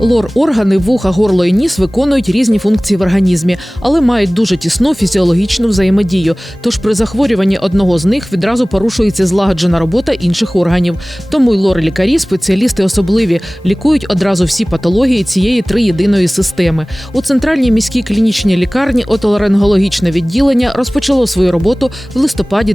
Лор органи, вуха, горло і ніс виконують різні функції в організмі, але мають дуже тісну фізіологічну взаємодію. Тож при захворюванні одного з них відразу порушується злагоджена робота інших органів. Тому й лор-лікарі, спеціалісти особливі, лікують одразу всі патології цієї триєдиної системи. У центральній міській клінічній лікарні отоларингологічне відділення розпочало свою роботу в листопаді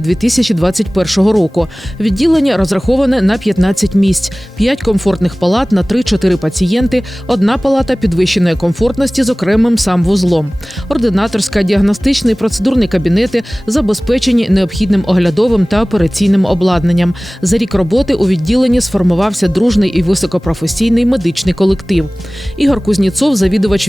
2021 року. Відділення розраховане на 15 місць, 5 комфортних палат на 3-4 пацієнти, одна палата підвищеної комфортності з окремим самвузлом. Ординаторська, діагностичний, процедурний кабінети забезпечені необхідним оглядовим та операційним обладнанням. За рік роботи у відділенні сформувався дружний і високопрофесійний медичний колектив. Ігор Кузніцов, завідувач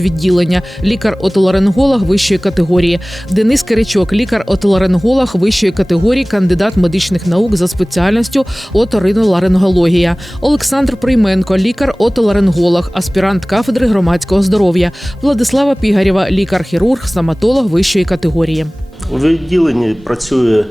відділення, лікар-отоларинголог вищої категорії. Денис Киричок, лікар-отоларинголог вищої категорії, кандидат медичних наук за спеціальністю оториноларингологія. Олександр Прийменко, лікар-отоларинголог, аспірант кафедри громадського здоров'я. Владислава Пігарєва, лікар-хірург, стоматолог вищої категорії. У відділенні працює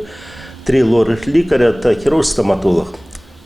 три лорих лікаря та хірург-стоматолог.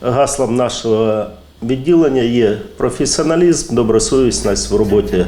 Гаслом нашого відділення є професіоналізм, добросовісність в роботі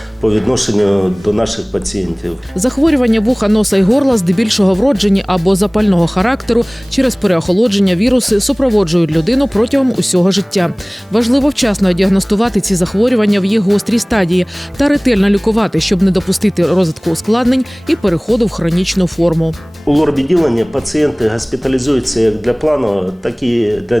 по відношенню до наших пацієнтів. Захворювання вуха, носа і горла здебільшого вроджені або запального характеру через переохолодження віруси супроводжують людину протягом усього життя. Важливо вчасно діагностувати ці захворювання в їх гострій стадії та ретельно лікувати, щоб не допустити розвитку ускладнень і переходу в хронічну форму. У лор-відділенні пацієнти госпіталізуються як для планового, так і для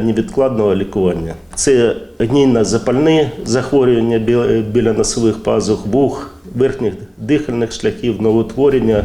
невідкладного лікування. Це гнійно-запальні захворювання бі- біля носових пазух, вух, верхніх дихальних шляхів, новотворення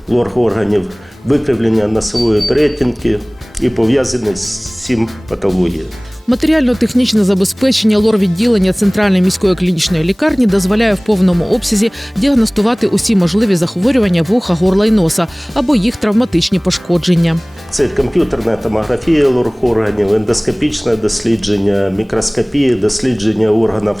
лор-органів, викривлення носової перетінки і пов'язані з цим патології. Матеріально-технічне забезпечення лор-відділення центральної міської клінічної лікарні дозволяє в повному обсязі діагностувати усі можливі захворювання вуха, горла й носа або їх травматичні пошкодження. Це комп'ютерна томографія лор-органів, ендоскопічне дослідження, мікроскопія, дослідження органів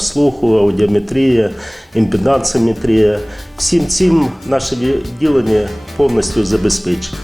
слуху, аудіометрія, імпедансометрія. Всім цим наше відділення повністю забезпечено.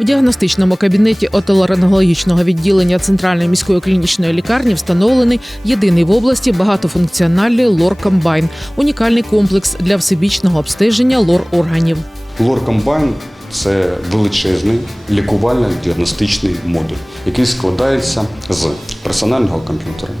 У діагностичному кабінеті отоларингологічного відділення центральної міської клінічної лікарні встановлений єдиний в області багатофункціональний лор-комбайн – унікальний комплекс для всебічного обстеження лор-органів. Лор Комбайн це величезний лікувально-діагностичний модуль, який складається з персонального комп'ютера,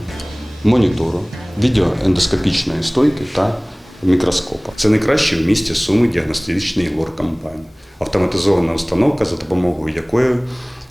монітору, відеоендоскопічної стойки та мікроскопа. Це найкращий в місті суми діагностичний лор комбайн. Автоматизована установка, за допомогою якої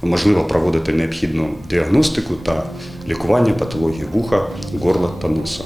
можливо проводити необхідну діагностику та лікування патології вуха, горла та носа.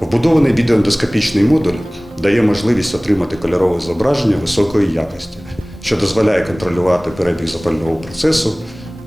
Вбудований відеоендоскопічний модуль дає можливість отримати кольорове зображення високої якості, що дозволяє контролювати перебіг запального процесу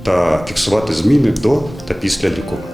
та фіксувати зміни до та після лікування.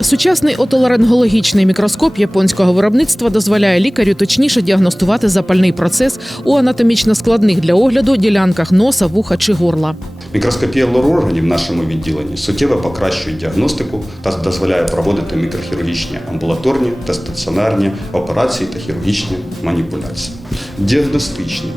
Сучасний отоларингологічний мікроскоп японського виробництва дозволяє лікарю точніше діагностувати запальний процес у анатомічно складних для огляду ділянках носа, вуха чи горла. Мікроскопія лор-органів в нашому відділенні суттєво покращує діагностику та дозволяє проводити мікрохірургічні амбулаторні та стаціонарні операції та хірургічні маніпуляції. Діагностичний,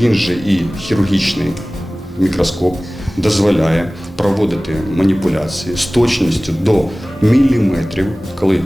він же і хірургічний мікроскоп дозволяє проводити маніпуляції з точністю до міліметрів, коли е,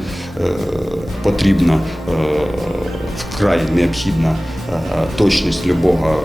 потрібна е, вкрай необхідна е, точність любого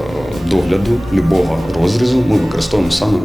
догляду, любого розрізу, ми використовуємо саме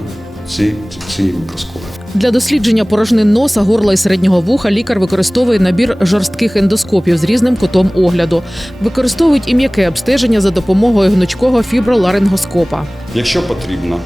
ці, ці мікроскопи. Для дослідження порожнин носа, горла і середнього вуха лікар використовує набір жорстких ендоскопів з різним кутом огляду. Використовують і м'яке обстеження за допомогою гнучкого фіброларингоскопа. Якщо потрібно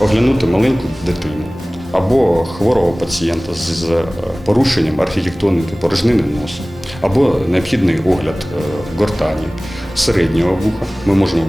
оглянути маленьку дитину або хворого пацієнта з е, порушенням архітектоніки порожнини носу, або необхідний огляд е, гортані середнього вуха, ми можемо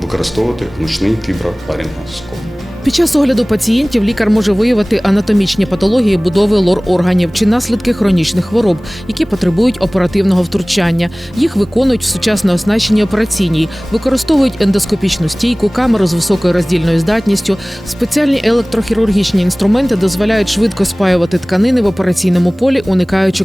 використовувати гнучний фіброларингоскоп. Під час огляду пацієнтів лікар може виявити анатомічні патології будови лор-органів чи наслідки хронічних хвороб, які потребують оперативного втручання. Їх виконують в сучасно оснащеній операційній, використовують ендоскопічну стійку, камеру з високою роздільною здатністю. Спеціальні електрохірургічні інструменти дозволяють швидко спаювати тканини в операційному полі, уникаючи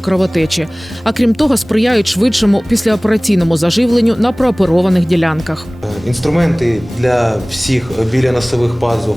кровотечі. А крім того, сприяють швидшому післяопераційному заживленню на прооперованих ділянках. Інструменти для всіх біля-носових пазух,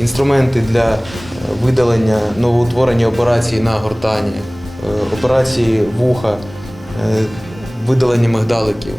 інструменти для е, видалення новоутворення операції на гортані, е, операції вуха, е, видалення мигдаликів.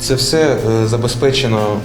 Це все забезпечено,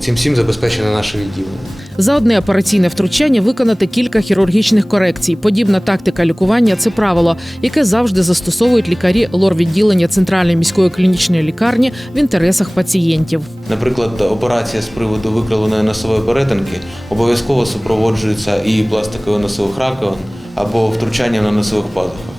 цим всім забезпечено наше відділення. За одне операційне втручання виконати кілька хірургічних корекцій. Подібна тактика лікування це правило, яке завжди застосовують лікарі лор-відділення центральної міської клінічної лікарні в інтересах пацієнтів. Наприклад, операція з приводу викривленої носової перетинки обов'язково супроводжується і пластикою носових раковин або втручанням на носових пазухах.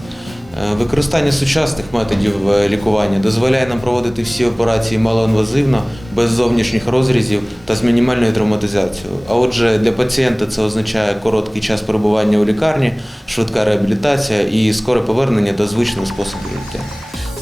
Е, Використання сучасних методів е, лікування дозволяє нам проводити всі операції малоінвазивно, без зовнішніх розрізів та з мінімальною травматизацією. А отже, для пацієнта це означає короткий час перебування у лікарні, швидка реабілітація і скоре повернення до звичного способу життя.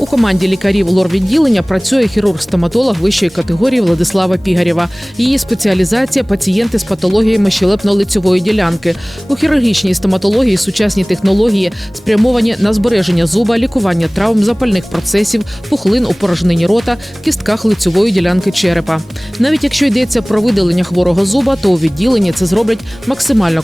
У команді лікарів лор-відділення працює хірург-стоматолог вищої категорії Владислава Пігарєва. Її спеціалізація пацієнти з патологіями щелепно-лицьової ділянки. У хірургічній стоматології сучасні технології спрямовані на збереження зуба, лікування травм, запальних процесів, пухлин у порожнині рота, кістках лицьової ділянки черепа. Навіть якщо йдеться про видалення хворого зуба, то у відділенні це зроблять максимально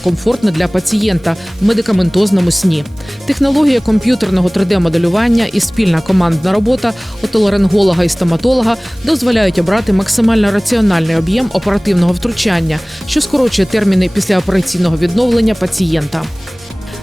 комфортно для пацієнта в медикаментозному сні. Технологія комп'ютерного 3D-моделювання і спільна командна робота отоларинголога і стоматолога дозволяють обрати максимально раціональний об'єм оперативного втручання, що скорочує терміни післяопераційного відновлення пацієнта.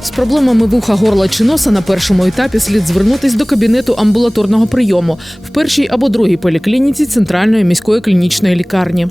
З проблемами вуха, горла чи носа на першому етапі слід звернутись до кабінету амбулаторного прийому в першій або другій поліклініці центральної міської клінічної лікарні.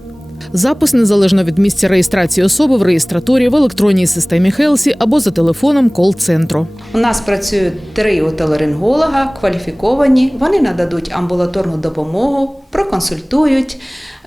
Запис незалежно від місця реєстрації особи в реєстратурі в електронній системі Хелсі або за телефоном кол-центру. У нас працюють три отоларинголога, кваліфіковані. Вони нададуть амбулаторну допомогу, проконсультують.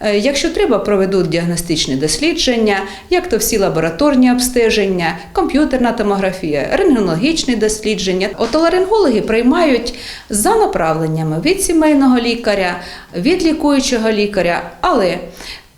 Е, Якщо треба, проведуть діагностичні дослідження, як то всі лабораторні обстеження, комп'ютерна томографія, рентгенологічні дослідження. Отоларингологи приймають за направленнями від сімейного лікаря, від лікуючого лікаря, але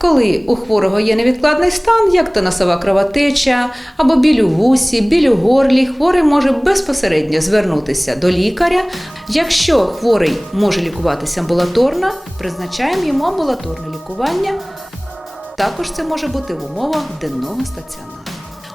коли у хворого є невідкладний стан, як то носова кровотеча або біль у вусі, біль у горлі, хворий може безпосередньо звернутися до лікаря. Якщо хворий може лікуватися амбулаторно, призначаємо йому амбулаторне лікування. Також це може бути в умовах денного стаціонару.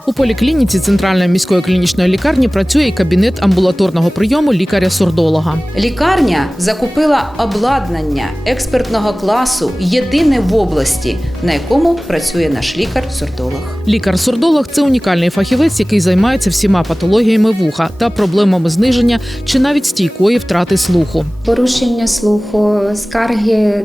У поліклініці центральної міської клінічної лікарні працює і кабінет амбулаторного прийому лікаря-сурдолога. Лікарня закупила обладнання експертного класу єдине в області, на якому працює наш лікар-сурдолог. Лікар-сурдолог це унікальний фахівець, який займається всіма патологіями вуха та проблемами зниження чи навіть стійкої втрати слуху. порушення слуху, скарги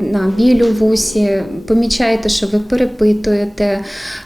на біль у вусі, помічаєте, що ви перепитуєте,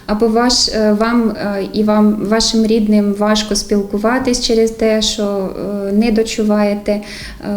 або ваш, е, вам е, і вам, вашим рідним важко спілкуватись через те, що е, не дочуваєте. Е,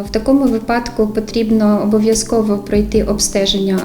В такому випадку потрібно обов'язково пройти обстеження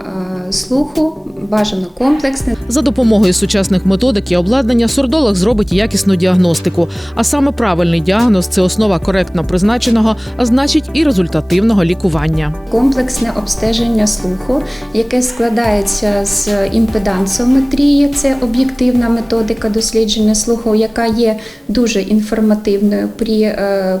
е, слуху, бажано комплексне. За допомогою сучасних методик і обладнання сурдолог зробить якісну діагностику. А саме правильний діагноз це основа коректно призначеного, а значить і результативного лікування. Комплексне обстеження слуху, яке складається з імпедансометрії, це об'єктивна методика дослідження слуху, яка є дуже інформативною при е,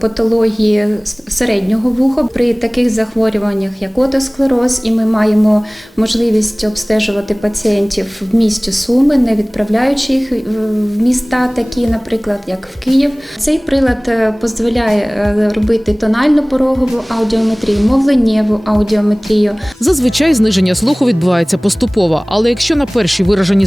патології середнього вуха. При таких захворюваннях, як отосклероз, і ми маємо можливість обстежувати пацієнтів в місті Суми, не відправляючи їх в в міста, такі, наприклад, як в Київ. Цей прилад е, дозволяє е, робити тонально порогову аудіометрію, мовленнєву аудіометрію. Зазвичай зниження слуху відбувається поступово, але якщо на перші виражені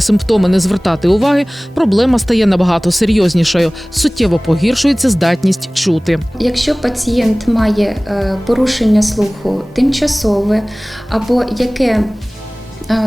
симптоми не звертати уваги, проблема стає набагато серйознішою. Суттєво погіршується здатність чути. Якщо пацієнт має е, порушення слуху тимчасове або яке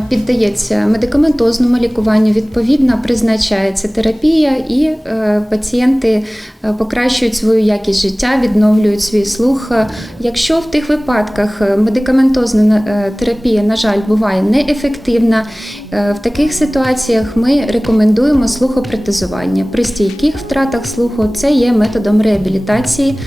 Піддається медикаментозному лікуванню, відповідно призначається терапія, і е, пацієнти е, покращують свою якість життя, відновлюють свій слух. Е, Якщо в тих випадках е, медикаментозна е, терапія, на жаль, буває неефективна, е, в таких ситуаціях ми рекомендуємо слухопротезування. При стійких втратах слуху це є методом реабілітації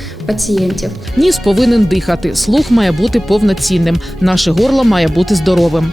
пацієнтів. Ніс повинен дихати, слух має бути повноцінним, наше горло має бути здоровим.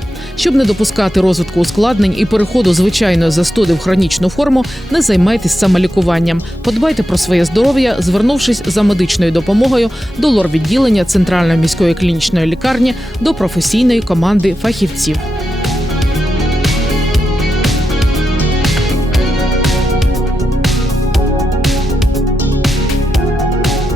Щоб не допускати розвитку ускладнень і переходу звичайної застуди в хронічну форму, не займайтесь самолікуванням. Подбайте про своє здоров'я, звернувшись за медичною допомогою до лор-відділення центральної міської клінічної лікарні до професійної команди фахівців.